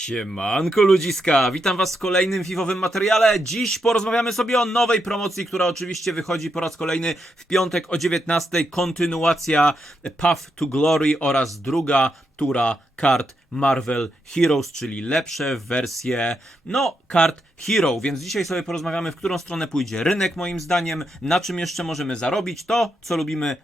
Siemanko ludziska, witam was w kolejnym fifowym materiale. Dziś porozmawiamy sobie o nowej promocji, która oczywiście wychodzi po raz kolejny w piątek o 19. Kontynuacja Path to Glory oraz druga tura kart Marvel Heroes, czyli lepsze wersje, no, kart Hero. Więc dzisiaj sobie porozmawiamy, w którą stronę pójdzie rynek, moim zdaniem, na czym jeszcze możemy zarobić, to co lubimy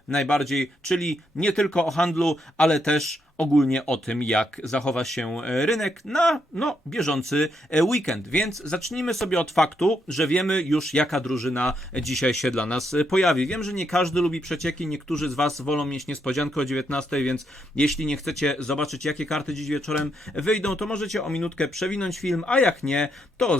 najbardziej, czyli nie tylko o handlu, ale też ogólnie o tym, jak zachowa się e, rynek na no, bieżący e, weekend. Więc zacznijmy sobie od faktu, że wiemy już, jaka drużyna dzisiaj się dla nas e, pojawi. Wiem, że nie każdy lubi przecieki, niektórzy z Was wolą mieć niespodziankę o 19, więc jeśli nie chcecie zobaczyć, jakie karty dziś wieczorem wyjdą, to możecie o minutkę przewinąć film, a jak nie, to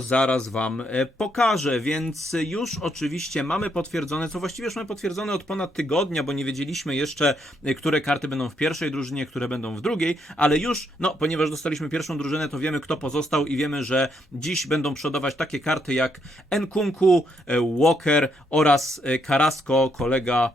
zaraz Wam pokażę. Więc już oczywiście mamy potwierdzone, co właściwie już mamy potwierdzone od ponad tygodnia, bo nie wiedzieliśmy jeszcze, które karty będą w pierwszej drużynie, które będą w drugiej, ale już, no, ponieważ dostaliśmy pierwszą drużynę, to wiemy, kto pozostał i wiemy, że dziś będą przodować takie karty jak Nkunku, e, Walker oraz e, Carrasco, kolega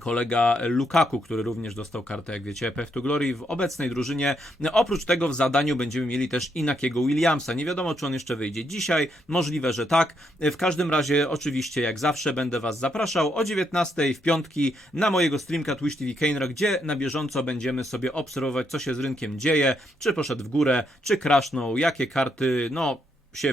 kolega Lukaku, który również dostał kartę, jak wiecie, Path to Glory w obecnej drużynie. Oprócz tego w zadaniu będziemy mieli też Inakiego Williamsa. Nie wiadomo, czy on jeszcze wyjdzie dzisiaj. Możliwe, że tak. W każdym razie, oczywiście, jak zawsze, będę Was zapraszał o 19 w piątki na mojego streamka Twitch TV Kane, gdzie na bieżąco będziemy sobie obserwować, co się z rynkiem dzieje, czy poszedł w górę, czy crashnął, jakie karty, no, się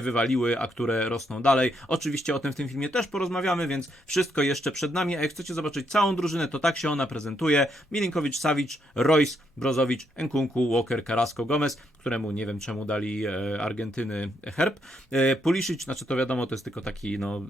wywaliły, a które rosną dalej. Oczywiście o tym w tym filmie też porozmawiamy, więc wszystko jeszcze przed nami, a jak chcecie zobaczyć całą drużynę, to tak się ona prezentuje. Milinkowicz, Savic, Royce, Brozowicz, Nkunku, Walker, Carrasco, Gomez, któremu nie wiem czemu dali e, Argentyny herb. E, Pulisic, znaczy to wiadomo, to jest tylko taki, no...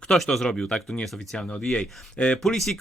Ktoś to zrobił, tak? To nie jest oficjalne od EA. E, Pulisic,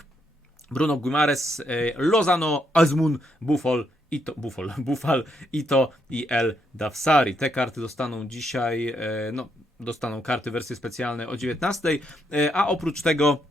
Bruno Guimares, e, Lozano, Azmun, Buffon Ito, Buffal, Buffal, Ito i El Dafsari. Te karty dostaną dzisiaj, e, no, dostaną karty wersje specjalne o 19, e, a oprócz tego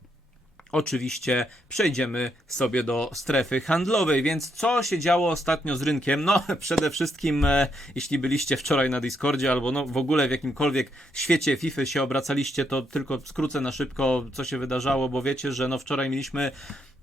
Oczywiście przejdziemy sobie do strefy handlowej, więc co się działo ostatnio z rynkiem? No, przede wszystkim, e, jeśli byliście wczoraj na Discordzie, albo no w ogóle w jakimkolwiek świecie FIFA się obracaliście, to tylko skrócę na szybko, co się wydarzało, bo wiecie, że no wczoraj mieliśmy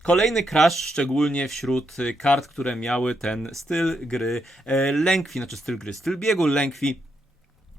Kolejny crash, szczególnie wśród y, kart, które miały ten styl gry e, lękwi, znaczy styl gry, styl biegu lękwi.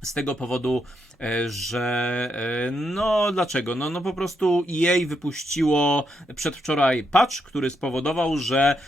Z tego powodu, e, że e, no dlaczego? No, no po prostu EA wypuściło przedwczoraj patch, który spowodował, że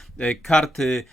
karty,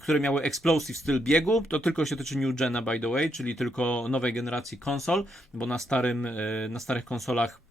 które miały explosive styl biegu, to tylko się tyczy New Gena by the way, czyli tylko nowej generacji konsol, bo na starym, na starych konsolach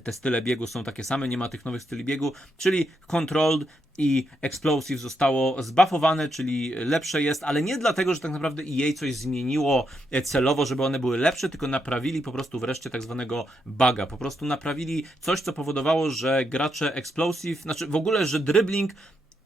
te style biegu są takie same, nie ma tych nowych styli biegu, czyli Controlled i Explosive zostało zbuffowane, czyli lepsze jest, ale nie dlatego, że tak naprawdę EA coś zmieniło e, celowo, żeby one były lepsze, tylko naprawili po prostu wreszcie tak zwanego buga. Po prostu naprawili coś, co powodowało, że gracze Explosive, znaczy w ogóle, że dribbling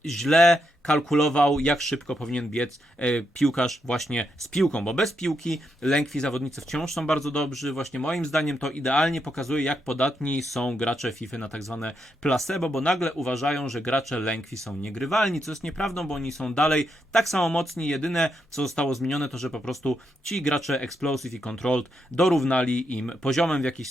źle kalkulował, jak szybko powinien biec e, piłkarz właśnie z piłką, bo bez piłki lękwi zawodnicy wciąż są bardzo dobrzy. Właśnie moim zdaniem to idealnie pokazuje, jak podatni są gracze FIFA na tak zwane placebo, bo nagle uważają, że gracze lękwi są niegrywalni, co jest nieprawdą, bo oni są dalej tak samo mocni. Jedyne, co zostało zmienione, to że po prostu ci gracze Explosive i Controlled dorównali im poziomem w jakiś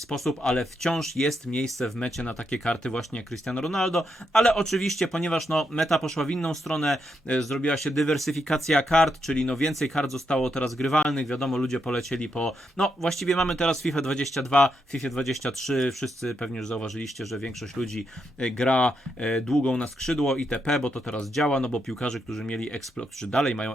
sposób, ale wciąż jest miejsce w mecie na takie karty właśnie jak Cristiano Ronaldo, ale oczywiście, ponieważ no, meta poszła w inną stronę, e, zrobiła się dywersyfikacja kart, czyli no więcej kart zostało teraz grywalnych, wiadomo, ludzie polecieli po, no właściwie mamy teraz FIFA 22, FIFA 23, wszyscy pewnie już zauważyliście, że większość ludzi e, gra e, długą na skrzydło itp., bo to teraz działa, no bo piłkarze, którzy mieli explo- którzy dalej mają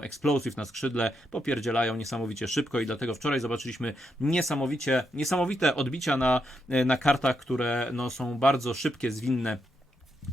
explosive na skrzydle, popierdzielają niesamowicie szybko i dlatego wczoraj zobaczyliśmy niesamowicie, niesamowite odbicia na, na kartach, które no, są bardzo szybkie, zwinne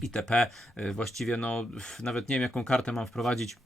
itp. Y, Właściwie no nawet nie wiem jaką kartę mam wprowadzić.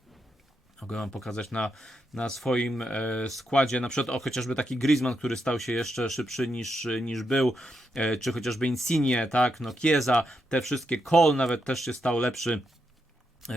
Mogę wam pokazać na, na swoim e, składzie, na przykład o chociażby taki Griezmann, który stał się jeszcze szybszy niż, niż był, e, czy chociażby Insigne, tak, no Chiesa, te wszystkie, Cole nawet też się stał lepszy.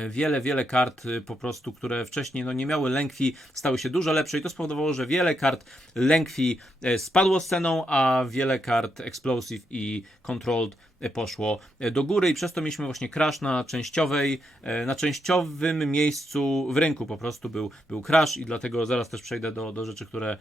Wiele, wiele kart y, po prostu, które wcześniej no, nie miały lękwi, stały się dużo lepsze i to spowodowało, że wiele kart lękwi e, spadło z ceną, a wiele kart Explosive i Controlled e, poszło e, do góry. I przez to mieliśmy właśnie crash na częściowej, na częściowym miejscu w rynku. Po prostu był, był crash i dlatego zaraz też przejdę do, do rzeczy, które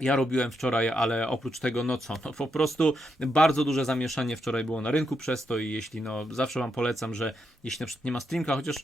ja robiłem wczoraj, ale oprócz tego, no co, no po prostu bardzo duże zamieszanie wczoraj było na rynku przez to i jeśli, no zawsze wam polecam, że jeśli na przykład nie ma streamka, chociaż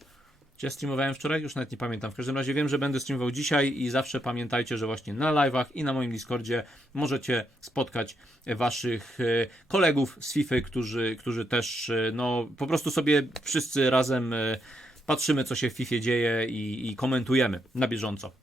Czy ja streamowałem wczoraj? Już nawet nie pamiętam. W każdym razie wiem, że będę streamował dzisiaj i zawsze pamiętajcie, że właśnie na live'ach i na moim Discordzie możecie spotkać waszych e, kolegów z FIFA, którzy, którzy też e, no po prostu sobie wszyscy razem e, patrzymy, co się w FIFA dzieje i, i komentujemy na bieżąco.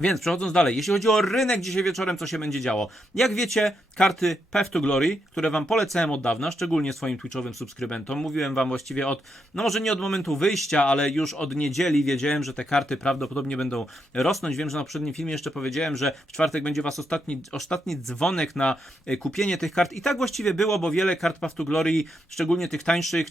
Więc przechodząc dalej, jeśli chodzi o rynek dzisiaj wieczorem, co się będzie działo. Jak wiecie, karty Path to Glory, które wam polecałem od dawna, szczególnie swoim twitchowym subskrybentom, mówiłem wam właściwie od, no może nie od momentu wyjścia, ale już od niedzieli wiedziałem, że te karty prawdopodobnie będą rosnąć. Wiem, że na poprzednim filmie jeszcze powiedziałem, że w czwartek będzie was ostatni, ostatni dzwonek na e, kupienie tych kart i tak właściwie było, bo wiele kart Path to Glory, szczególnie tych tańszych,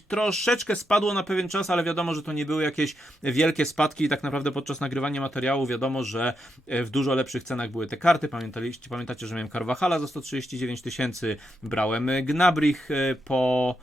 troszeczkę spadło na pewien czas, ale wiadomo, że to nie były jakieś wielkie spadki i tak naprawdę podczas nagrywania materiału wiadomo, że w dużo lepszych cenach były te karty. Pamiętaliście, pamiętacie, że miałem Carvajala za 139 tysięcy, brałem e, Gnabrich e, po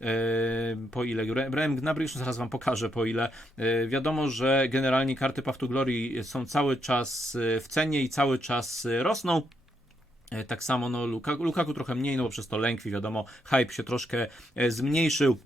e, po ile brałem Gnabry, już zaraz wam pokażę po ile. E, Wiadomo, że generalnie karty Path to Glory są cały czas e, w cenie i cały czas e, rosną. E, Tak samo no, Lukaku, Lukaku trochę mniej, no bo przez to lękwi, wiadomo, hype się troszkę e, zmniejszył.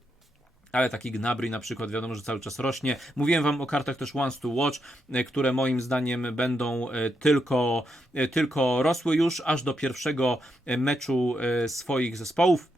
Ale taki Gnabry na przykład wiadomo, że cały czas rośnie. Mówiłem wam o kartach też Once to Watch, e, które moim zdaniem będą e, tylko, e, tylko rosły już aż do pierwszego meczu swoich zespołów.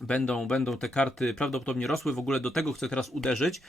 Będą, będą te karty prawdopodobnie rosły. W ogóle do tego chcę teraz uderzyć,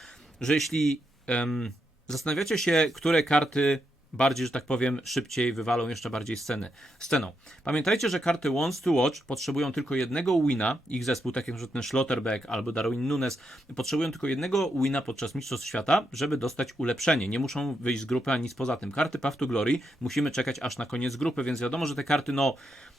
że jeśli em, zastanawiacie się, które karty bardziej, że tak powiem, szybciej wywalą jeszcze bardziej sceny, sceną. Pamiętajcie, że karty Wants to Watch potrzebują tylko jednego wina, ich zespół, tak jak ten Schlotterbeck albo Darwin Nunes, potrzebują tylko jednego wina podczas Mistrzostw Świata, żeby dostać ulepszenie. Nie muszą wyjść z grupy ani nic poza tym. Karty Path to Glory musimy czekać aż na koniec grupy, więc wiadomo, że te karty, no,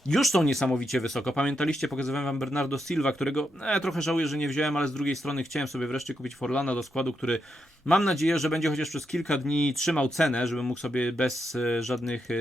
już są niesamowicie wysoko. Pamiętaliście, pokazywałem wam Bernardo Silva, którego e, trochę żałuję, że nie wziąłem, ale z drugiej strony chciałem sobie wreszcie kupić Forlana do składu, który mam nadzieję, że będzie chociaż przez kilka dni trzymał cenę, żebym mógł sobie bez e, żadnych e,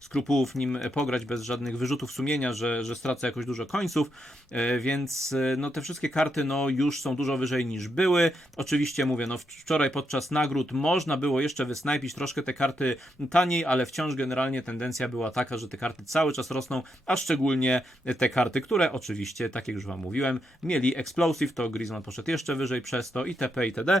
skrupułów nim pograć, bez żadnych wyrzutów sumienia, że, że stracę jakoś dużo końców, e, więc no te wszystkie karty no już są dużo wyżej niż były. Oczywiście mówię, no wczoraj podczas nagród można było jeszcze wysnajpić troszkę te karty taniej, ale wciąż generalnie tendencja była taka, że te karty cały czas rosną, a szczególnie te karty, które oczywiście, tak jak już wam mówiłem, mieli Explosive, to Griezmann poszedł jeszcze wyżej przez to, itp. itd.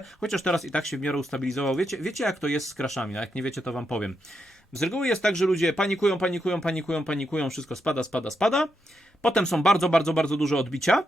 Chociaż teraz i tak się w miarę ustabilizował. Wiecie, wiecie jak to jest z crashami, a jak nie wiecie, to wam powiem. Z reguły jest tak, że ludzie panikują, panikują, panikują, panikują, wszystko spada, spada, spada. Potem są bardzo, bardzo, bardzo duże odbicia.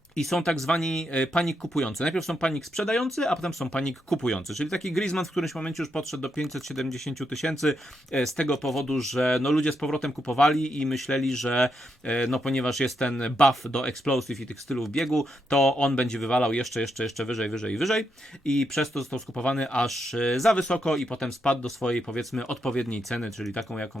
I są tak zwani e, panik kupujący. Najpierw są panik sprzedający, a potem są panik kupujący. Czyli taki Griezmann w którymś momencie już podszedł do 570 tysięcy e, z tego powodu, że no, ludzie z powrotem kupowali i myśleli, że e, no, ponieważ jest ten buff do explosive i tych stylów biegu, to on będzie wywalał jeszcze, jeszcze, jeszcze wyżej, wyżej wyżej. I przez to został skupowany aż za wysoko i potem spadł do swojej powiedzmy odpowiedniej ceny, czyli taką jaką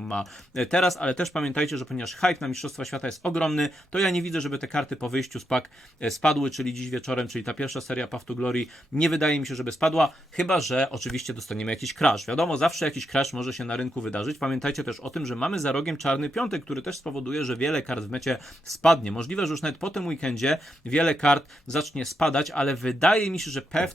ma teraz. Ale też pamiętajcie, że ponieważ hype na Mistrzostwa Świata jest ogromny, to ja nie widzę, żeby te karty po wyjściu z pak spadły, czyli dziś wieczorem, czyli ta pierwsza seria Path to Glory, nie wydaje mi się, żeby spadła, chyba że oczywiście dostaniemy jakiś crash. Wiadomo, zawsze jakiś crash może się na rynku wydarzyć. Pamiętajcie też o tym, że mamy za rogiem czarny piątek, który też spowoduje, że wiele kart w mecie spadnie. Możliwe, że już nawet po tym weekendzie wiele kart zacznie spadać, ale wydaje mi się, że Path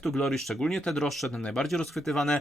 to Glory, szczególnie te droższe, te najbardziej rozchwytywane,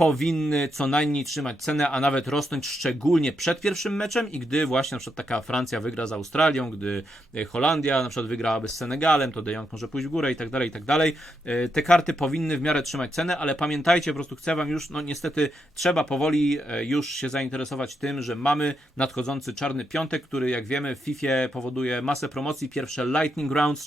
powinny co najmniej trzymać cenę, a nawet rosnąć szczególnie przed pierwszym meczem i gdy właśnie na przykład taka Francja wygra z Australią, gdy e, Holandia na przykład wygrałaby z Senegalem, to De Jong może pójść w górę i tak dalej, i tak dalej. E, Te karty powinny w miarę trzymać cenę, ale pamiętajcie, po prostu chcę wam już, no niestety trzeba powoli e, już się zainteresować tym, że mamy nadchodzący czarny piątek, który jak wiemy w FIFA powoduje masę promocji, pierwsze lightning rounds,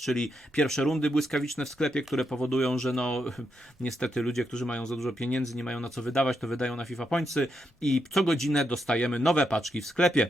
czyli pierwsze rundy błyskawiczne w sklepie, które powodują, że no niestety ludzie, którzy mają za dużo pieniędzy, nie mają na co wydawać, to wydają na FIFA Pointsy i co godzinę dostajemy nowe paczki w sklepie.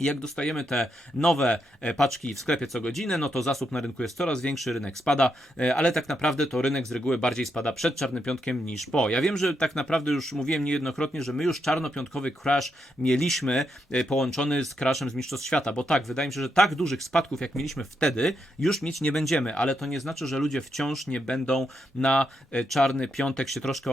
Jak dostajemy te nowe e, paczki w sklepie co godzinę, no to zasób na rynku jest coraz większy, rynek spada, e, ale tak naprawdę to rynek z reguły bardziej spada przed czarnym piątkiem niż po. Ja wiem, że tak naprawdę już mówiłem niejednokrotnie, że my już czarnopiątkowy crash mieliśmy e, połączony z crashem z Mistrzostw Świata, bo tak, wydaje mi się, że tak dużych spadków jak mieliśmy wtedy już mieć nie będziemy, ale to nie znaczy, że ludzie wciąż nie będą na czarny piątek się troszkę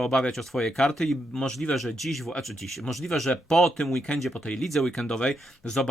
obawiać o swoje karty i możliwe, że dziś, znaczy dziś, możliwe, że po tym weekendzie, po tej lidze weekendowej zobaczymy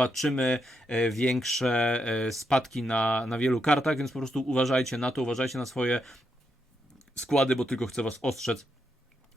e, większe e, spadki na, na wielu kartach, więc po prostu uważajcie na to, uważajcie na swoje składy, bo tylko chcę Was ostrzec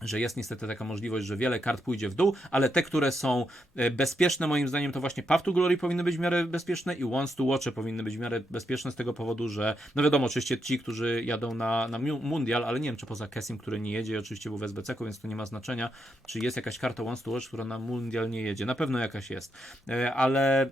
że jest niestety taka możliwość, że wiele kart pójdzie w dół, ale te, które są e, bezpieczne, moim zdaniem, to właśnie Path to Glory powinny być w miarę bezpieczne i Once to Watch powinny być w miarę bezpieczne z tego powodu, że, no wiadomo, oczywiście ci, którzy jadą na, na mu- Mundial, ale nie wiem, czy poza Kessim, który nie jedzie, oczywiście był w SBC-ku, więc to nie ma znaczenia, czy jest jakaś karta Once to Watch, która na Mundial nie jedzie. Na pewno jakaś jest, E, ale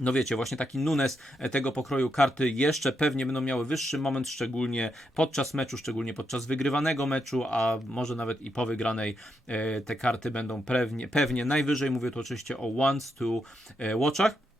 no wiecie, właśnie taki Nunes e, tego pokroju karty jeszcze pewnie będą miały wyższy moment, szczególnie podczas meczu, szczególnie podczas wygrywanego meczu, a może nawet i po wygranej e, te karty będą pewnie, pewnie najwyżej. Mówię tu oczywiście o once to e, watchach.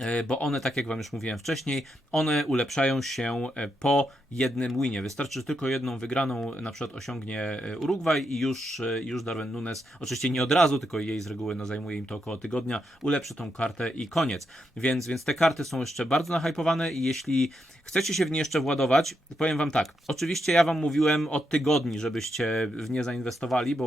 E, Bo one, tak jak Wam już mówiłem wcześniej, one ulepszają się e, po jednym winie. Wystarczy, tylko jedną wygraną na przykład osiągnie e, Urugwaj i już, już Darwin Nunes, oczywiście nie od razu, tylko jej z reguły no, zajmuje im to około tygodnia, ulepszy tą kartę i koniec. Więc, więc te karty są jeszcze bardzo nahypowane i jeśli chcecie się w nie jeszcze władować, powiem Wam tak, oczywiście ja Wam mówiłem od tygodni, żebyście w nie zainwestowali, bo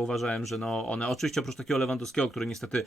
uważałem, że no one, oczywiście oprócz takiego Lewandowskiego, który niestety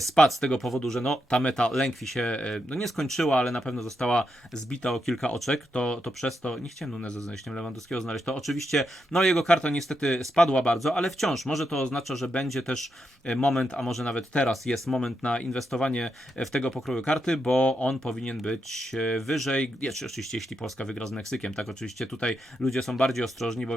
spadł z tego powodu, że no ta meta lękwi się, no nie skończyła, ale na pewno została zbita o kilka oczek, to, to przez to, nie chciałem Nuneza znaleźć, chciałem Lewandowskiego znaleźć, to oczywiście, no jego karta niestety spadła bardzo, ale wciąż, może to oznacza, że będzie też e, moment, a może nawet teraz jest moment na inwestowanie w tego pokroju karty, bo on powinien być e, wyżej, jeszcze oczywiście jeśli Polska wygra z Meksykiem, tak oczywiście tutaj ludzie są bardziej ostrożni, bo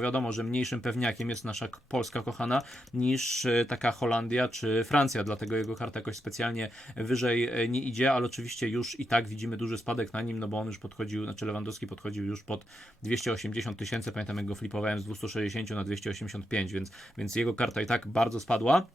wiadomo, że mniejszym pewniakiem jest nasza Polska kochana niż e, taka Holandia czy Francja, dlatego jego karta jakoś specjalnie wyżej e, nie idzie, ale oczywiście już i tak widzimy duży spadek na nim, no bo on już podchodził, znaczy Lewandowski podchodził już pod 280 tysięcy, pamiętam jak go flipowałem z 260 na 285, więc, więc jego karta i tak bardzo spadła.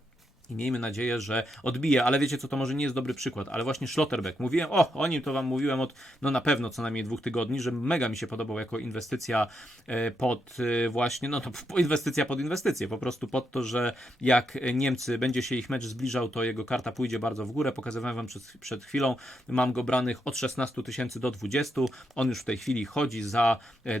I miejmy nadzieję, że odbije, ale wiecie co, to może nie jest dobry przykład, ale właśnie Schlotterbeck. Mówiłem, o, o nim to wam mówiłem od, no na pewno co najmniej dwóch tygodni, że mega mi się podobał jako inwestycja e, pod e, właśnie, no to inwestycja pod inwestycję, po prostu pod to, że jak Niemcy, będzie się ich mecz zbliżał, to jego karta pójdzie bardzo w górę. Pokazywałem wam przed, przed chwilą, mam go branych od 16 tysięcy do 20, on już w tej chwili chodzi za e,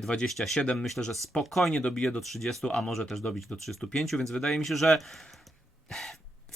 27, myślę, że spokojnie dobije do 30, a może też dobić do 35, więc wydaje mi się, że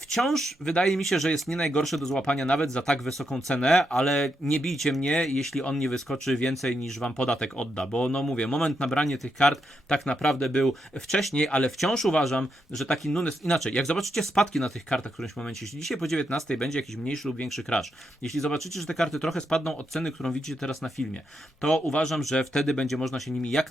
Wciąż wydaje mi się, że jest nie najgorszy do złapania nawet za tak wysoką cenę, ale nie bijcie mnie, jeśli on nie wyskoczy więcej niż wam podatek odda, bo no mówię, moment na branie tych kart tak naprawdę był wcześniej, ale wciąż uważam, że taki Nunes, inaczej, jak zobaczycie spadki na tych kartach w którymś momencie, jeśli dzisiaj po 19 będzie jakiś mniejszy lub większy crash, jeśli zobaczycie, że te karty trochę spadną od ceny, którą widzicie teraz na filmie, to uważam, że wtedy będzie można się nimi jak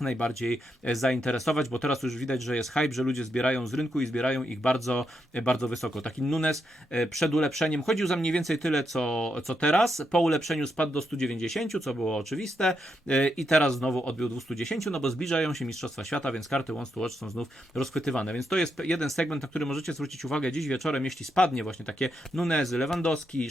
najbardziej e, zainteresować, bo teraz już widać, że jest hype, że ludzie zbierają z rynku i zbierają ich bardzo, e, bardzo wysoko. Taki Nunes e, przed ulepszeniem chodził za mniej więcej tyle, co, co teraz. Po ulepszeniu spadł do 190, co było oczywiste e, i teraz znowu odbił 210, no bo zbliżają się Mistrzostwa Świata, więc karty Once to Watch są znów rozchwytywane. Więc to jest jeden segment, na który możecie zwrócić uwagę dziś wieczorem, jeśli spadnie właśnie takie Nunezy, Lewandowski,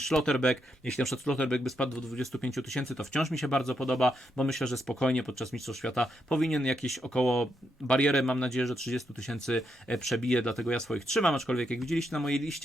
Schlotterbeck. Jeśli na przykład Schlotterbeck by spadł do 25 tysięcy, to wciąż mi się bardzo podoba, bo myślę, że spokojnie podczas Mistrzostw Świata powinien jakieś około barierę, mam nadzieję, że 30 tysięcy e, przebije, dlatego ja swoich trzymam, aczkolwiek jak widzieliście na mojej liście,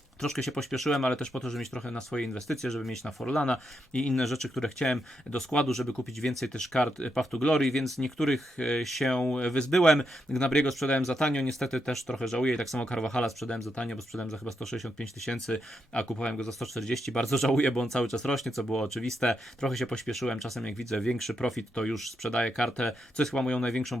Troszkę się pośpieszyłem, ale też po to, żeby mieć trochę na swoje inwestycje, żeby mieć na Forlana i inne rzeczy, które chciałem do składu, żeby kupić więcej też kart Path to Glory, więc niektórych e, się wyzbyłem. Gnabriego sprzedałem za tanio, niestety też trochę żałuję tak samo Carvajala sprzedałem za tanio, bo sprzedałem za chyba 165 tysięcy, a kupowałem go za 140. Bardzo żałuję, bo on cały czas rośnie, co było oczywiste. Trochę się pośpieszyłem, czasem jak widzę większy profit, to już sprzedaję kartę, co jest chyba moją największą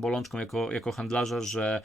bolączką jako, jako handlarza, że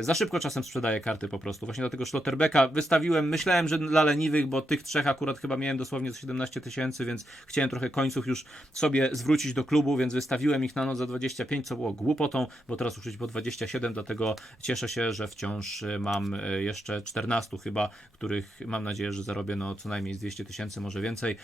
za szybko czasem sprzedaję karty po prostu. Właśnie dlatego Schlotterbecka wystawiłem, myślałem, że dla leniwych, bo tych trzech akurat chyba miałem dosłownie z 17 tysięcy, więc chciałem trochę końców już sobie zwrócić do klubu, więc wystawiłem ich na noc za 25, co było głupotą, bo teraz już po 27, dlatego cieszę się, że wciąż y, mam y, jeszcze 14 chyba, których mam nadzieję, że zarobię no co najmniej z 200 tysięcy, może więcej.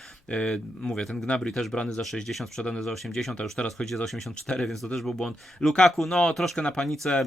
Mówię, ten Gnabry też brany za 60, sprzedany za 80, a już teraz chodzi za 84, więc to też był błąd. Lukaku, no troszkę na panice,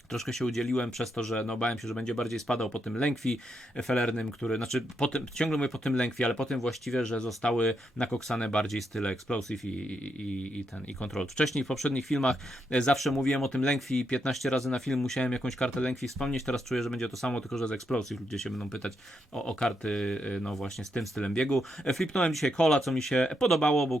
troszkę się udzieliłem przez to, że no, bałem się, że będzie bardziej spadał po tym lękwi felernym, który, znaczy po tym, ciągle mówię po tym lękwi, ale po tym właściwie, że zostały nakoksane bardziej style explosive i, i, i ten i control. Wcześniej w poprzednich filmach e, zawsze mówiłem o tym lękwi, 15 razy na film musiałem jakąś kartę lękwi wspomnieć, teraz czuję, że będzie to samo, tylko że z explosive. Ludzie się będą pytać o, o karty, e, no właśnie z tym stylem biegu. E, Flipnąłem dzisiaj Cola, co mi się podobało, bo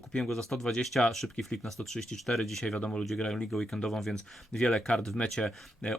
kupiłem go za 120, szybki flip na 134. Dzisiaj wiadomo, ludzie grają ligę weekendową, więc wiele kart w mecie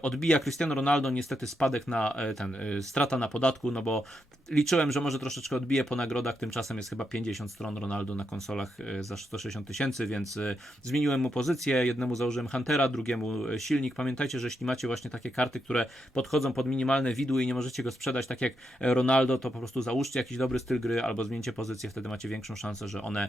odbija. Cristiano Ronaldo niestety spadek na e, ten, e, strata na podatku, no bo liczyłem, że może troszeczkę odbije po nagrodach, tymczasem jest chyba 50 stron Ronaldo na konsolach e, za 160 tysięcy, więc zmieniłem mu pozycję, jednemu założyłem Huntera, drugiemu silnik. Pamiętajcie, że jeśli macie właśnie takie karty, które podchodzą pod minimalne widły i nie możecie go sprzedać tak jak Ronaldo, to po prostu załóżcie jakiś dobry styl gry albo zmieńcie pozycję, wtedy macie większą szansę, że one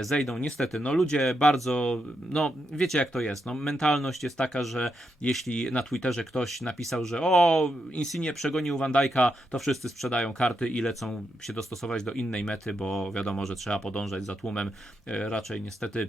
zejdą. Niestety, no ludzie bardzo, no wiecie jak to jest, no mentalność jest taka, że jeśli na Twitterze ktoś napisał, że o, Insigne przegonił Van Dijk'a, to wszyscy sprzedają karty i lecą się dostosować do innej mety, bo wiadomo, że trzeba podążać za tłumem. E, Raczej niestety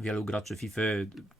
wielu graczy FIFA,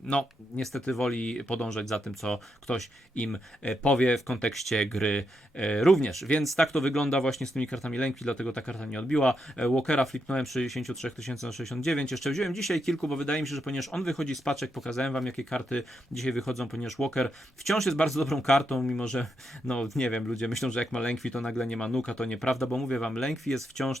no niestety woli podążać za tym, co ktoś im e, powie w kontekście gry e, również. Więc tak to wygląda właśnie z tymi kartami lęki, dlatego ta karta nie odbiła. E, Walkera flipnąłem przy 63 tysięcy na 69. Jeszcze wziąłem dzisiaj kilku, bo wydaje mi się, że ponieważ on wychodzi z paczek, pokazałem wam jakie karty dzisiaj wychodzą, ponieważ Walker wciąż jest bardzo dobrą kartą, mimo że no nie wiem, ludzie myślą, że jak ma lękwi, to nagle nie ma nuka, to nieprawda, bo mówię wam, lękwi jest wciąż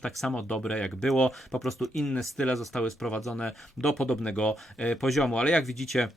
tak samo dobre jak było, po prostu inne style zostały sprowadzone do podobnego e, poziomu, ale jak widzicie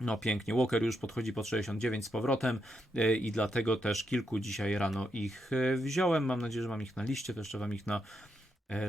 no pięknie, Walker już podchodzi pod 69 z powrotem e, i dlatego też kilku dzisiaj rano ich e, wziąłem. Mam nadzieję, że mam ich na liście, to jeszcze wam ich na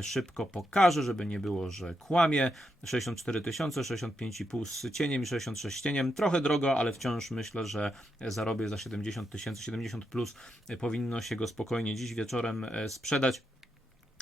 szybko pokażę, żeby nie było, że kłamie. 64 tysiące, 65,5 z cieniem i 66 z cieniem. Trochę drogo, ale wciąż myślę, że zarobię za 70 tysięcy, 70 plus powinno się go spokojnie dziś wieczorem sprzedać.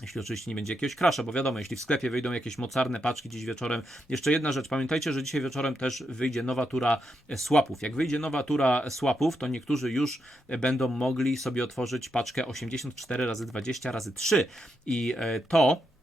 Jeśli oczywiście nie będzie jakiegoś crasha, bo wiadomo, jeśli w sklepie wyjdą jakieś mocarne paczki dziś wieczorem. Jeszcze jedna rzecz, pamiętajcie, że dzisiaj wieczorem też wyjdzie nowa tura swapów. Jak wyjdzie nowa tura swapów, to niektórzy już będą mogli sobie otworzyć paczkę 84 razy 20 razy 3 i e, to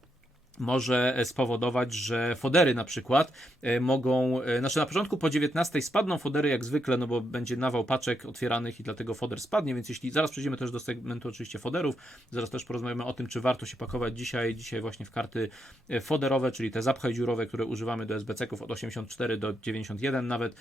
może spowodować, że fodery na przykład e, mogą, e, znaczy na początku po 19 spadną fodery jak zwykle, no bo będzie nawał paczek otwieranych i dlatego foder spadnie, więc jeśli zaraz przejdziemy też do segmentu oczywiście foderów, zaraz też porozmawiamy o tym, czy warto się pakować. Dzisiaj, dzisiaj właśnie w karty e, foderowe, czyli te zapchaj dziurowe, które używamy do SBC-ków od 84 do 91 nawet,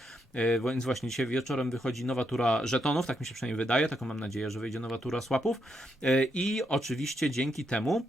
więc właśnie dzisiaj wieczorem wychodzi nowa tura żetonów, tak mi się przynajmniej wydaje, taką mam nadzieję, że wyjdzie nowa tura swapów E, i oczywiście dzięki temu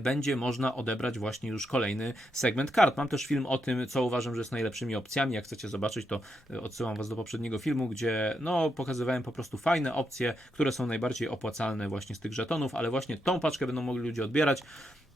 będzie można odebrać właśnie już kolejny segment kart. Mam też film o tym, co uważam, że jest najlepszymi opcjami. Jak chcecie zobaczyć, to e, odsyłam Was do poprzedniego filmu, gdzie no, pokazywałem po prostu fajne opcje, które są najbardziej opłacalne właśnie z tych żetonów, ale właśnie tą paczkę będą mogli ludzie odbierać.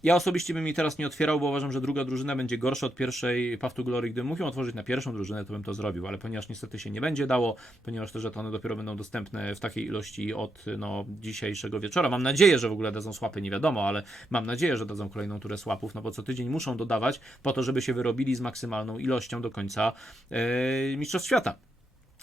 Ja osobiście bym jej teraz nie otwierał, bo uważam, że druga drużyna będzie gorsza od pierwszej Path to Glory. Gdybym mógł otworzyć na pierwszą drużynę, to bym to zrobił, ale ponieważ niestety się nie będzie dało, ponieważ te żetony dopiero będą dostępne w takiej ilości od no, dzisiejszego wieczora. Mam nadzieję, że w ogóle dadzą słapy, nie wiadomo, ale mam nadzieję, że dadzą kolejną turę słapów, no bo co tydzień muszą dodawać po to, żeby się wyrobili z maksymalną ilością do końca yy, Mistrzostw Świata.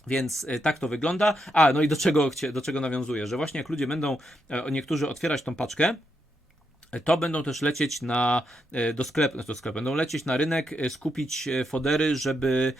Więc e, tak to wygląda. A, no i do czego, do czego nawiązuję? Że właśnie jak ludzie będą, e, niektórzy otwierać tą paczkę, to będą też lecieć na, do sklepu, znaczy do sklepu, będą lecieć na rynek, skupić fodery, żeby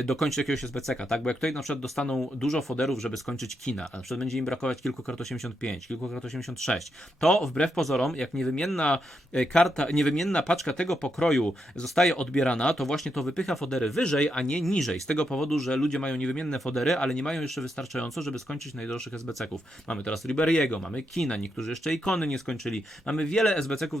dokończyć jakiegoś SBCK, tak? Bo jak tutaj na przykład dostaną dużo foderów, żeby skończyć kina, a na przykład będzie im brakować kilku kart 85, kilku kart 86, to wbrew pozorom, jak niewymienna e, karta, niewymienna paczka tego pokroju zostaje odbierana, to właśnie to wypycha fodery wyżej, a nie niżej. Z tego powodu, że ludzie mają niewymienne fodery, ale nie mają jeszcze wystarczająco, żeby skończyć najdroższych SBC-ków. Mamy teraz Riberiego, mamy Kina, niektórzy jeszcze ikony nie skończyli. Mamy wiele SBC-ków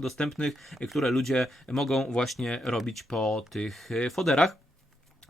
dostępnych, e, które ludzie mogą właśnie robić po tych e, foderach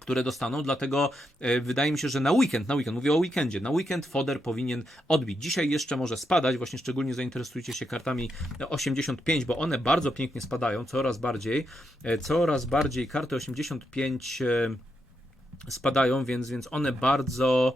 które dostaną, dlatego e, wydaje mi się, że na weekend, na weekend, mówię o weekendzie, na weekend foder powinien odbić. Dzisiaj jeszcze może spadać, właśnie szczególnie zainteresujcie się kartami 85, bo one bardzo pięknie spadają, coraz bardziej, e, coraz bardziej karty 85 e, spadają, więc, więc one bardzo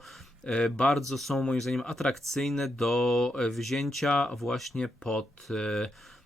bardzo są moim zdaniem atrakcyjne do wzięcia właśnie pod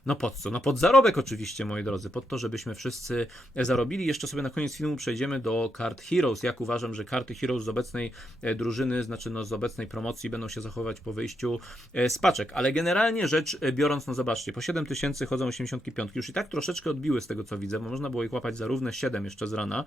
no pod co? No pod zarobek oczywiście, moi drodzy, pod to, żebyśmy wszyscy zarobili. Jeszcze sobie na koniec filmu przejdziemy do kart Heroes. Jak uważam, że karty Heroes z obecnej e, drużyny, znaczy no z obecnej promocji będą się zachować po wyjściu e, z paczek. Ale generalnie rzecz e, biorąc, no zobaczcie, po 7000 chodzą 85. Już i tak troszeczkę odbiły z tego, co widzę, bo można było ich łapać za równe 7 jeszcze z rana.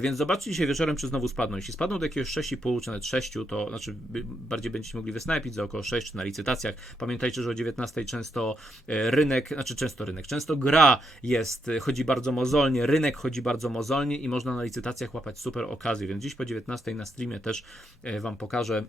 Więc zobaczcie dzisiaj wieczorem, czy znowu spadną. Jeśli spadną do jakiegoś 6,5 czy nawet 6, to znaczy bardziej będziecie mogli wysnajpić za około 6 czy na licytacjach. Pamiętajcie, że o 19 często e, rynek, znaczy często rynek, często gra jest, chodzi bardzo mozolnie, rynek chodzi bardzo mozolnie i można na licytacjach łapać super okazję. Więc dziś po 19 na streamie też e, Wam pokażę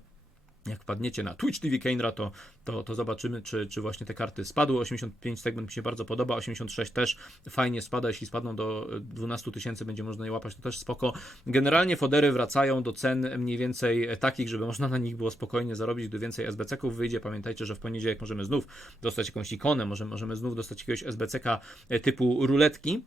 jak wpadniecie na Twitch TV Keindra, to, to, to zobaczymy, czy, czy właśnie te karty spadły. 85 segment mi się bardzo podoba, 86 też fajnie spada. Jeśli spadną do 12 tysięcy, będzie można je łapać, to też spoko. Generalnie fodery wracają do cen mniej więcej takich, żeby można na nich było spokojnie zarobić, gdy więcej SBC-ków wyjdzie. Pamiętajcie, że w poniedziałek możemy znów dostać jakąś ikonę, możemy, możemy znów dostać jakiegoś SBC-ka typu ruletki.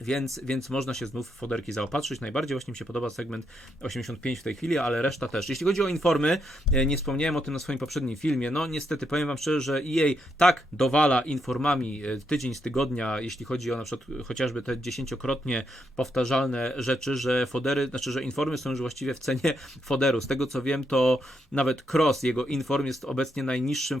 Więc, więc można się znów w foderki zaopatrzyć. Najbardziej właśnie mi się podoba segment 85 w tej chwili, ale reszta też. Jeśli chodzi o informy, e, nie wspomniałem o tym na swoim poprzednim filmie. No niestety powiem wam szczerze, że EA tak dowala informami e, tydzień z tygodnia, jeśli chodzi o na przykład chociażby te dziesięciokrotnie powtarzalne rzeczy, że fodery, znaczy, że informy są już właściwie w cenie foderu. Z tego co wiem, to nawet Cross, jego inform jest obecnie najniższym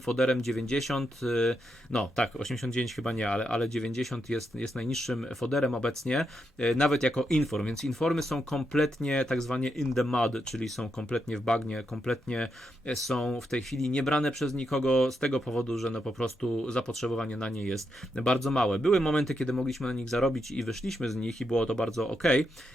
foderem 90, e, no tak, 89 chyba nie, ale, ale 90 jest, jest najniższym foderem obecnie obecnie, e, nawet jako inform, więc informy są kompletnie tak zwanie in the mud, czyli są kompletnie w bagnie, kompletnie e, są w tej chwili niebrane przez nikogo z tego powodu, że no po prostu zapotrzebowanie na nie jest bardzo małe. Były momenty, kiedy mogliśmy na nich zarobić i wyszliśmy z nich i było to bardzo ok,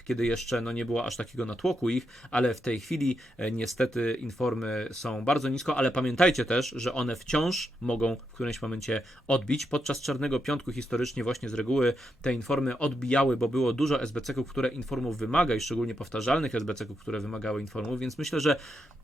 kiedy jeszcze no nie było aż takiego natłoku ich, ale w tej chwili e, niestety informy są bardzo nisko, ale pamiętajcie też, że one wciąż mogą w którymś momencie odbić. Podczas Czarnego Piątku historycznie właśnie z reguły te informy odbijają odbijały, bo było dużo SBC-ków, które informów wymaga i szczególnie powtarzalnych SBC-ków, które wymagały informów, więc myślę, że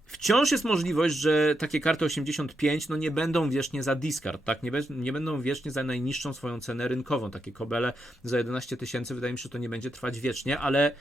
wciąż jest możliwość, że takie karty 85 no nie będą wiecznie za discard, tak? Nie, be, nie będą wiecznie za najniższą swoją cenę rynkową. Takie kobele za 11 tysięcy wydaje mi się, że to nie będzie trwać wiecznie, ale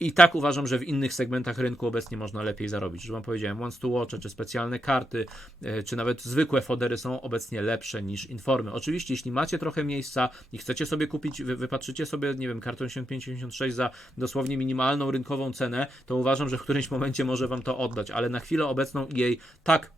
i tak uważam, że w innych segmentach rynku obecnie można lepiej zarobić. Że wam powiedziałem, once to watch, czy specjalne karty, e, czy nawet zwykłe fodery są obecnie lepsze niż informy. Oczywiście, jeśli macie trochę miejsca i chcecie sobie kupić, wy, wypatrzycie sobie, nie wiem, kartę 85-86 za dosłownie minimalną rynkową cenę, to uważam, że w którymś momencie może wam to oddać, ale na chwilę obecną jej tak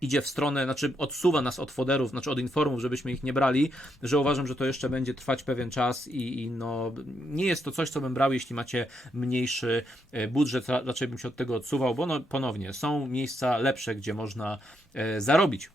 idzie w stronę, znaczy odsuwa nas od foderów, znaczy od informów, żebyśmy ich nie brali, że uważam, że to jeszcze będzie trwać pewien czas i, i no nie jest to coś, co bym brał, jeśli macie mniejszy e, budżet, raczej bym się od tego odsuwał, bo no ponownie są miejsca lepsze, gdzie można e, zarobić.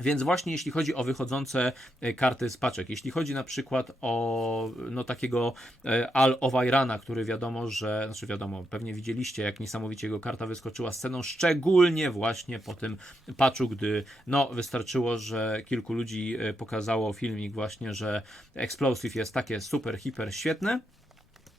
Więc właśnie jeśli chodzi o wychodzące e, karty z paczek, jeśli chodzi na przykład o no, takiego e, Al Owairana, który wiadomo, że, znaczy wiadomo, pewnie widzieliście, jak niesamowicie jego karta wyskoczyła sceną, szczególnie właśnie po tym patchu, gdy no, wystarczyło, że kilku ludzi e, pokazało filmik właśnie, że Explosive jest takie super, hiper świetne,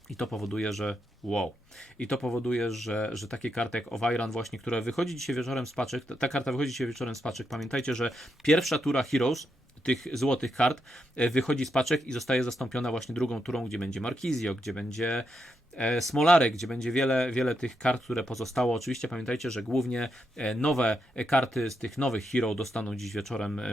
i to powoduje, że wow. I to powoduje, że, że takie karty jak Owajran właśnie, która wychodzi dzisiaj wieczorem z paczek, ta, ta karta wychodzi dzisiaj wieczorem z paczek. Pamiętajcie, że pierwsza tura Heroes tych złotych kart e, wychodzi z paczek i zostaje zastąpiona właśnie drugą turą, gdzie będzie Markizio, gdzie będzie e, Smolarek, gdzie będzie wiele, wiele tych kart, które pozostało. Oczywiście pamiętajcie, że głównie e, nowe karty z tych nowych Hero dostaną dziś wieczorem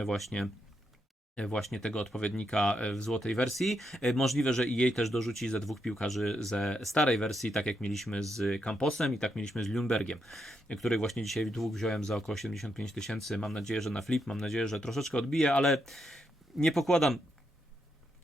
właśnie właśnie tego odpowiednika w złotej wersji. Możliwe, że EA też dorzuci ze dwóch piłkarzy ze starej wersji, tak jak mieliśmy z Camposem i tak mieliśmy z Lundbergiem, których właśnie dzisiaj dwóch wziąłem za około 75 tysięcy. Mam nadzieję, że na flip, mam nadzieję, że troszeczkę odbije, ale nie pokładam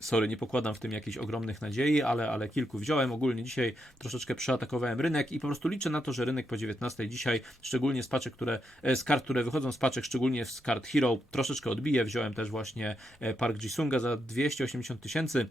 sorry, nie pokładam w tym jakichś ogromnych nadziei, ale, ale kilku wziąłem. Ogólnie dzisiaj troszeczkę przeatakowałem rynek i po prostu liczę na to, że rynek po 19 dzisiaj, szczególnie z paczek, które, e, z kart, które wychodzą z paczek, szczególnie z kart Hero, troszeczkę odbije. Wziąłem też właśnie e, Park Jisunga za 280 tysięcy.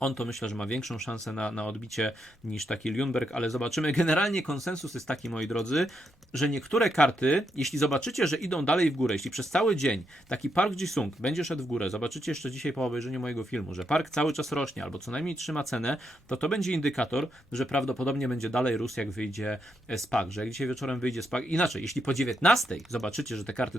On to myślę, że ma większą szansę na, na odbicie niż taki Lundberg, ale zobaczymy. Generalnie konsensus jest taki, moi drodzy, że niektóre karty, jeśli zobaczycie, że idą dalej w górę, jeśli przez cały dzień taki Park Ji-sung będzie szedł w górę, zobaczycie jeszcze dzisiaj po obejrzeniu mojego filmu, że park cały czas rośnie albo co najmniej trzyma cenę, to to będzie indykator, że prawdopodobnie będzie dalej rósł, jak wyjdzie SPAC, że jak dzisiaj wieczorem wyjdzie SPAC, inaczej, jeśli po 19 zobaczycie, że te karty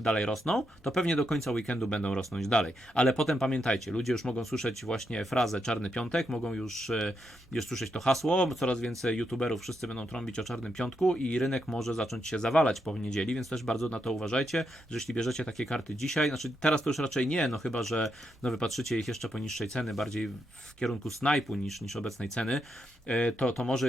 dalej rosną, to pewnie do końca weekendu będą rosnąć dalej. Ale potem pamiętajcie, ludzie już mogą słyszeć właśnie frazę czarny piątek, piątek, mogą już, e, już słyszeć to hasło, coraz więcej youtuberów, wszyscy będą trąbić o czarnym piątku i rynek może zacząć się zawalać po niedzieli, więc też bardzo na to uważajcie, że jeśli bierzecie takie karty dzisiaj, znaczy teraz to już raczej nie, no chyba, że no wypatrzycie ich jeszcze po niższej ceny, bardziej w kierunku snajpu niż, niż obecnej ceny, e, to, to może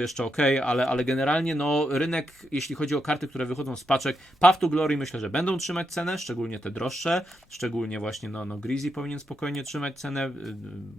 jeszcze ok, ale, ale generalnie no rynek, jeśli chodzi o karty, które wychodzą z paczek, Path to Glory myślę, że będą trzymać cenę, szczególnie te droższe, szczególnie właśnie no, no Greasy powinien spokojnie trzymać cenę, y, y,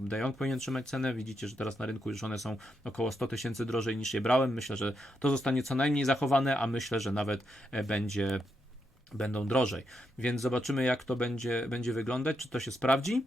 De Jong powinien trzymać cenę, Widzicie, że teraz na rynku już one są około 100 tysięcy drożej niż je brałem. Myślę, że to zostanie co najmniej zachowane, a myślę, że nawet e, będzie będą drożej. Więc zobaczymy, jak to będzie, będzie wyglądać, czy to się sprawdzi.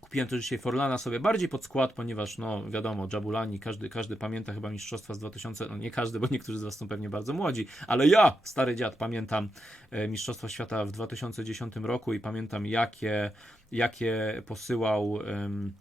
Kupiłem też dzisiaj Forlana sobie bardziej pod skład, ponieważ, no wiadomo, Jabulani, każdy, każdy pamięta chyba mistrzostwa z 2000, no nie każdy, bo niektórzy z Was są pewnie bardzo młodzi, ale ja, stary dziad, pamiętam e, Mistrzostwa Świata w 2010 roku i pamiętam jakie, jakie posyłał em,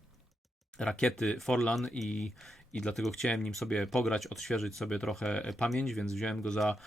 rakiety Forlan i, i dlatego chciałem nim sobie pograć, odświeżyć sobie trochę pamięć, więc wziąłem go za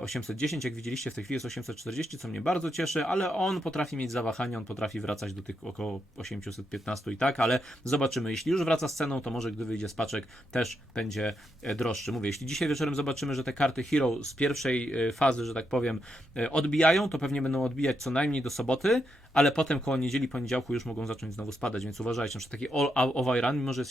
810. Jak widzieliście, w tej chwili jest 840, co mnie bardzo cieszy, ale on potrafi mieć zawahania, on potrafi wracać do tych około 815 i tak, ale zobaczymy. Jeśli już wraca z ceną, to może gdy wyjdzie z paczek, też będzie e, droższy. Mówię, jeśli dzisiaj wieczorem zobaczymy, że te karty Hero z pierwszej e, fazy, że tak powiem, e, odbijają, to pewnie będą odbijać co najmniej do soboty, ale potem koło niedzieli, poniedziałku już mogą zacząć znowu spadać, więc uważajcie, że taki All mimo że jest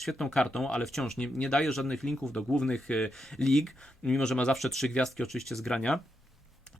świetną kartą, ale wciąż nie, nie daje żadnych linków do głównych lig, mimo że ma zawsze trzy gwiazdki oczywiście z grania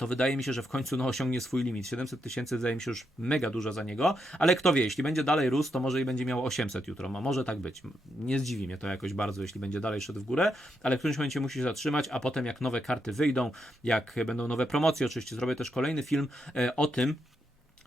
to wydaje mi się, że w końcu no, osiągnie swój limit. 700 tysięcy wydaje mi się już mega dużo za niego, ale kto wie, jeśli będzie dalej rósł, to może i będzie miał 800 jutro. Ma może tak być. Nie zdziwi mnie to jakoś bardzo, jeśli będzie dalej szedł w górę, ale w którymś momencie musi się zatrzymać, a potem jak nowe karty wyjdą, jak będą nowe promocje, oczywiście zrobię też kolejny film e, o tym,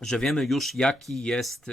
że wiemy już, jaki jest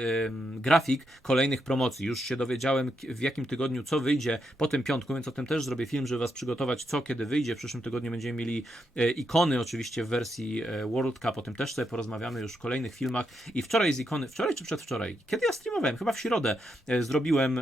grafik kolejnych promocji. Już się dowiedziałem, w jakim tygodniu co wyjdzie po tym piątku, więc o tym też zrobię film, żeby Was przygotować, co kiedy wyjdzie. W przyszłym tygodniu będziemy mieli e, ikony, oczywiście w wersji e, World Cup. O tym też sobie porozmawiamy już w kolejnych filmach. I wczoraj z ikony, wczoraj czy przedwczoraj? Kiedy ja streamowałem? Chyba w środę e, zrobiłem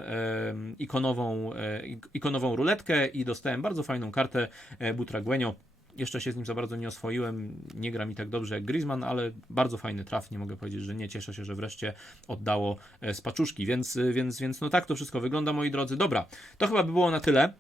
ikonową, ik- ikonową ruletkę i dostałem bardzo fajną kartę Butragueño. Jeszcze się z nim za bardzo nie oswoiłem, nie gra mi tak dobrze jak Griezmann, ale bardzo fajny traf, nie mogę powiedzieć, że nie. Cieszę się, że wreszcie oddało e, z paczuszki, więc, e, więc, więc no tak to wszystko wygląda, moi drodzy. Dobra, to chyba by było na tyle.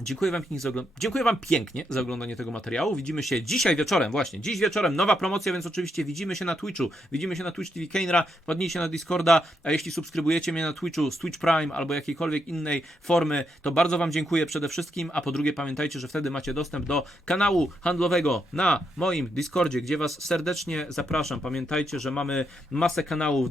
Dziękuję wam, pięknie za Dziękuję Wam pięknie za oglądanie tego materiału. Widzimy się dzisiaj wieczorem, właśnie. Dziś wieczorem nowa promocja, więc oczywiście widzimy się na Twitchu. Widzimy się na Twitch TV Keinra. Wpadnijcie na Discorda, a jeśli subskrybujecie mnie na Twitchu z Twitch Prime albo jakiejkolwiek innej formy, to bardzo Wam dziękuję przede wszystkim. A po drugie, pamiętajcie, że wtedy macie dostęp do kanału handlowego na moim Discordzie, gdzie Was serdecznie zapraszam. Pamiętajcie, że mamy masę kanałów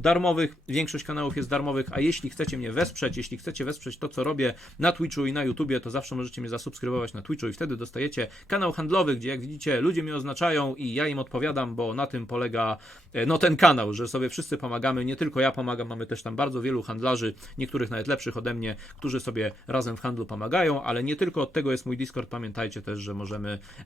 darmowych. Większość kanałów jest darmowych, a jeśli chcecie mnie wesprzeć, jeśli chcecie wesprzeć to, co robię na Twitchu i na YouTubie, to zawsze możecie mnie zasubskrybować na Twitchu i wtedy dostajecie kanał handlowy, gdzie jak widzicie ludzie mnie oznaczają i ja im odpowiadam, bo na tym polega e, no ten kanał, że sobie wszyscy pomagamy, nie tylko ja pomagam, mamy też tam bardzo wielu handlarzy, niektórych nawet lepszych ode mnie, którzy sobie razem w handlu pomagają, ale nie tylko od tego jest mój Discord, pamiętajcie też, że możemy,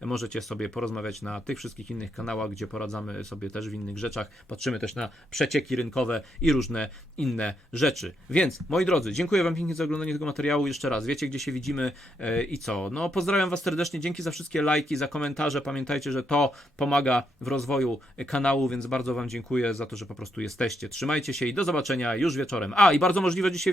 możecie sobie porozmawiać na tych wszystkich innych kanałach, gdzie poradzamy sobie też w innych rzeczach, patrzymy też na przecieki rynkowe i różne inne rzeczy. Więc, moi drodzy, dziękuję Wam pięknie za oglądanie tego materiału jeszcze raz. Wiecie, gdzie się widzimy e, i co? No, pozdrawiam Was serdecznie, dzięki za wszystkie lajki, za komentarze. Pamiętajcie, że to pomaga w rozwoju kanału, więc bardzo Wam dziękuję za to, że po prostu jesteście. Trzymajcie się i do zobaczenia już wieczorem. A, i bardzo możliwe, dzisiaj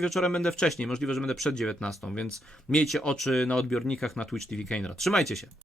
wieczorem będę wcześniej, możliwe, że będę przed 19, więc miejcie oczy na odbiornikach na Twitch TV Keinra. Trzymajcie się.